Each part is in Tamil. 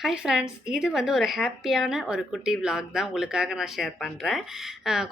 ஹாய் ஃப்ரெண்ட்ஸ் இது வந்து ஒரு ஹாப்பியான ஒரு குட்டி vlog தான். உங்களுக்காக நான் ஷேர் பண்ணுறேன்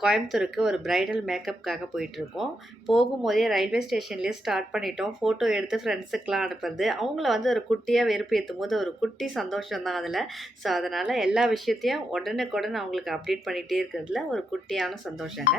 கோயம்புத்தூருக்கு ஒரு ப்ரைடல் மேக்கப்புக்காக போயிட்டுருக்கோம். போகும்போதே ரயில்வே ஸ்டேஷன்லேயே ஸ்டார்ட் பண்ணிட்டோம். ஃபோட்டோ எடுத்து ஃப்ரெண்ட்ஸுக்கெலாம் அனுப்புறது. அவங்கள வந்து ஒரு குட்டியாக வெறுப்பு ஏற்றும் போது ஒரு குட்டி சந்தோஷம் தான் அதில். ஸோ அதனால் எல்லா விஷயத்தையும் உடனுக்குடன் அவங்களுக்கு அப்டேட் பண்ணிகிட்டே இருக்கிறதுல ஒரு குட்டியான சந்தோஷங்க.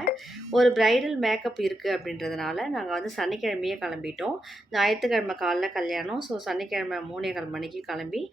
ஒரு ப்ரைடல் மேக்கப் இருக்குது அப்படின்றதுனால நாங்கள் வந்து சனிக்கிழமையே கிளம்பிட்டோம். ஞாயிற்றுக்கிழமை காலைல கல்யாணம். ஸோ சனிக்கிழமை மூணே கால் மணிக்கு கிளம்பி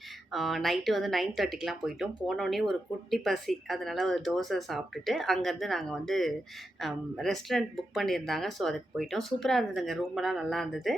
நைட் நைட்டு வந்து நைன் தேர்ட்டிக்கெலாம் போயிட்டோம். போனோடனே ஒரு குட்டி பசி. அதனால் ஒரு தோசை சாப்பிட்டுட்டு அங்கேருந்து நாங்கள் வந்து ரெஸ்டாரண்ட் புக் பண்ணியிருந்தாங்க. ஸோ அதுக்கு போயிட்டோம். சூப்பராக இருந்ததுங்க. ரூமெல்லாம் நல்லா இருந்தது.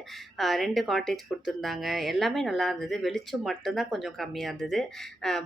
ரெண்டு காட்டேஜ் கொடுத்துருந்தாங்க. எல்லாமே நல்லா இருந்தது. வெளிச்சம் மட்டும்தான் கொஞ்சம் கம்மியாக இருந்தது.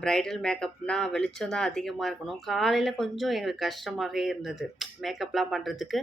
ப்ரைடல் மேக்கப்னா வெளிச்சம் தான் அதிகமாக இருக்கணும். காலையில் கொஞ்சம் எங்களுக்கு கஷ்டமாகவே இருந்தது. மேக்கப்லாம் பண்ணுறதுக்கு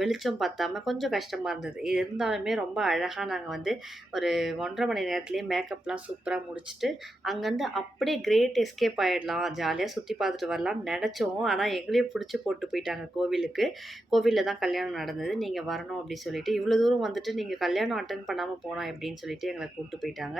வெளிச்சம் பத்தாமல் கொஞ்சம் கஷ்டமாக இருந்தது. இருந்தாலுமே ரொம்ப அழகாக நாங்கள் வந்து ஒரு ஒன்றரை மணி நேரத்துலேயே மேக்கப்லாம் சூப்பராக முடிச்சுட்டு அங்கேருந்து அப்படியே கிரேட் எஸ்கேப் ஆகிடலாம் ஜாலியாக சுற்றி பார்த்துட்டு வரலாம் நினச்சோம். ஆனால் எங்களையும் பிடிச்சி போட்டு போயிட்டாங்க கோவிலுக்கு. கோவிலில் தான் கல்யாணம் நடந்தது. நீங்கள் வரணும் அப்படின்னு சொல்லிட்டு இவ்வளோ தூரம் வந்துட்டு நீங்கள் கல்யாணம் அட்டன் பண்ணாமல் போனால் எப்படின்னு சொல்லிட்டு எங்களை கூப்பிட்டு போயிட்டாங்க.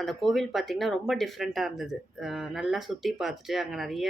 அந்த கோவில் பார்த்திங்கன்னா ரொம்ப டிஃப்ரெண்ட்டாக இருந்தது. நல்லா சுற்றி பார்த்துட்டு அங்கே நிறைய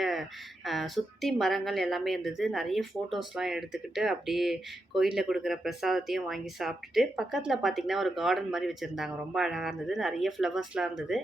சுற்றி மரங்கள் எல்லாமே இருந்தது. நிறைய ஃபோட்டோஸ்லாம் எடுத்துக்கிட்டு அப்படியே கோயிலில் கொடுக்குற பிரசாதத்தையும் வாங்கி சாப்பிட்டுட்டு பக்கத்தில் பார்த்திங்கன்னா ஒரு கார்டன் மாதிரி வச்சுருந்தாங்க. ரொம்ப அழகாக இருந்தது. நிறைய ஃப்ளவர்ஸ்லாம் இருந்தது.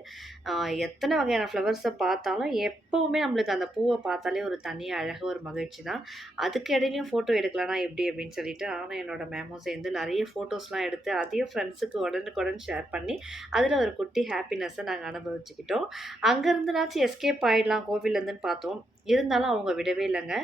எத்தனை வகையான ஃப்ளவர்ஸை பார்த்தாலும் எப்போவுமே நம்மளுக்கு அந்த பூவை பார்த்தாலே ஒரு தனி அழகு ஒரு மகிழ்ச்சி தான். அதுக்கு இடையிலையும் ஃபோட்டோ எடுக்கலாம்னா எப்படி அப்படின்னு சொல்லிட்டு நானும் என்னோட மேமும் சேர்ந்து நிறைய ஃபோட்டோஸ்லாம் எடுத்து அதையும் ஃப்ரெண்ட்ஸுக்கு உடனுக்குடன் ஷேர் பண்ணி அதில் ஒரு குட்டி ஹாப்பினஸ்ஸை நாங்கள் அனுபவிச்சுக்கிட்டோம். அங்கேருந்துனாச்சும் எஸ்கேப் ஆகிடலாம் கோவிலேருந்துன்னு பார்த்தோம். இருந்தாலும் அவங்க விடவே இல்லைங்க.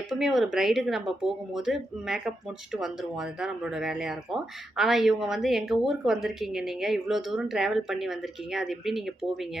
எப்போவுமே எப்பவுமே ஒரு பிரைடுக்கு நம்ம போகும்போது மேக்கப் முடிச்சுட்டு வந்துடுவோம் அதுதான் நம்மளோட வேலையாக இருக்கும். ஆனால் இவங்க வந்து எங்கள் ஊருக்கு வந்திருக்கீங்க நீங்கள் இவ்வளோ தூரம் ட்ராவல் பண்ணி வந்திருக்கீங்க. அது எப்படி நீங்கள் போவீங்க?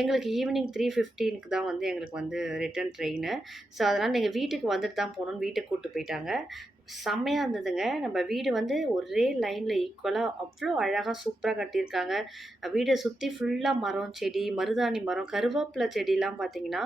எங்களுக்கு ஈவினிங் த்ரீ ஃபிஃப்டீனுக்கு தான் வந்து எங்களுக்கு வந்து ரிட்டர்ன் ட்ரெயின் ஸோ அதனால் நீங்கள் வீட்டுக்கு வந்துட்டு தான் போகணுன்னு வீட்டுக்கு கூப்பிட்டு போயிட்டாங்க. செம்மையாக இருந்ததுங்க. நம்ம வீடு வந்து ஒரே லைனில் ஈக்குவலாக அவ்வளோ அழகாக சூப்பராக கட்டியிருக்காங்க. வீடை சுற்றி ஃபுல்லாக மரம் செடி மருதாணி மரம் கருவேப்பிலை செடிலாம் பார்த்தீங்கன்னா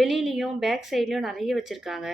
வெளியிலையும் பேக் சைட்லேயும் நிறைய வச்சுருக்காங்க.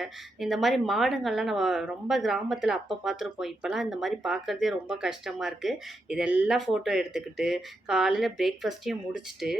இந்த மாதிரி மாடுங்கள்லாம் நம்ம ரொம்ப கிராமத்தில் அப்போ பார்த்துருப்போம் இப்போலாம் இந்த மாதிரி பார்க்குறதே ரொம்ப கஷ்டமாக இருக்குது இதெல்லாம் ஃபோட்டோ எடுத்துக்கிட்டு காலையில் பிரேக்ஃபாஸ்ட்டையும் முடிச்சுட்டு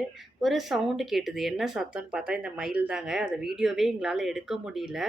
ஒரு சவுண்டு கேட்டுது. என்ன சத்தம்னு பார்த்தா இந்த மயில் தாங்க அதை வீடியோவே எங்களால் எடுக்க முடியல.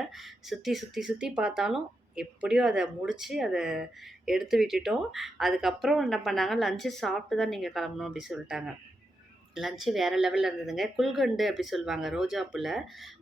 சுற்றி சுற்றி சுற்றி பார்த்தாலும் எப்படியோ அதை முடித்து அதை எடுத்து விட்டுட்டோம். அதுக்கப்புறம் என்ன பண்ணாங்க? லஞ்சு சாப்பிட்டு தான் நீங்கள் கிளம்பணும் அப்படி சொல்லிட்டாங்க. லஞ்சு வேறு லெவலில் இருந்ததுங்க. குல்கண்டு அப்படி சொல்லுவாங்க ரோஜாப்பூவில்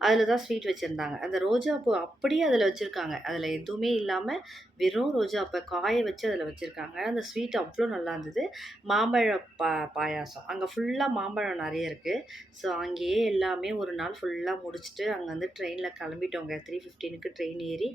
அதில் தான் ஸ்வீட் வச்சுருந்தாங்க. அந்த ரோஜாப்பூ அப்படியே அதில் வச்சுருக்காங்க. அதில் எதுவுமே இல்லாமல் வெறும் ரோஜாப்பை காய வச்சு அதில் வச்சுருக்காங்க. அந்த ஸ்வீட் அவ்வளோ நல்லா இருந்தது. மாம்பழ பா பாயாசம். அங்கே ஃபுல்லாக மாம்பழம் நிறைய இருக்குது ஸோ அங்கேயே எல்லாமே ஒரு நாள் ஃபுல்லாக முடிச்சுட்டு அங்கே வந்து ட்ரெயினில் கிளம்பிட்டோங்க. த்ரீ ஃபிஃப்டீனுக்கு ட்ரெயின் ஏறி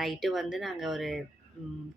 நைட்டு வந்து நாங்கள் ஒரு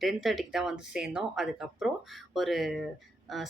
டென் தேர்ட்டிக்கு தான் வந்து சேர்ந்தோம். அதுக்கப்புறம் ஒரு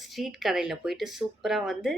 ஸ்ட்ரீட் கடையில் போயிட்டு சூப்பராக வந்து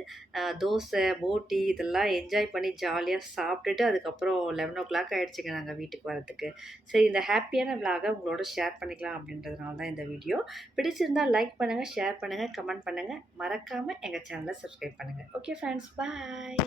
தோசை போட்டி இதெல்லாம் என்ஜாய் பண்ணி ஜாலியாக சாப்பிட்டுட்டு அதுக்கப்புறம் லெவன் ஓ கிளாக் ஆகிடுச்சிங்க நாங்கள் வீட்டுக்கு வரதுக்கு சரி இந்த ஹாப்பியான விலாகை உங்களோட ஷேர் பண்ணிக்கலாம் அப்படின்றதுனால தான் இந்த வீடியோ பிடிச்சிருந்தா லைக் பண்ணுங்கள் ஷேர் பண்ணுங்கள் கமெண்ட் பண்ணுங்கள் மறக்காமல் எங்கள் சேனலை சப்ஸ்கிரைப் பண்ணுங்கள் ஓகே ஃப்ரெண்ட்ஸ் பாய்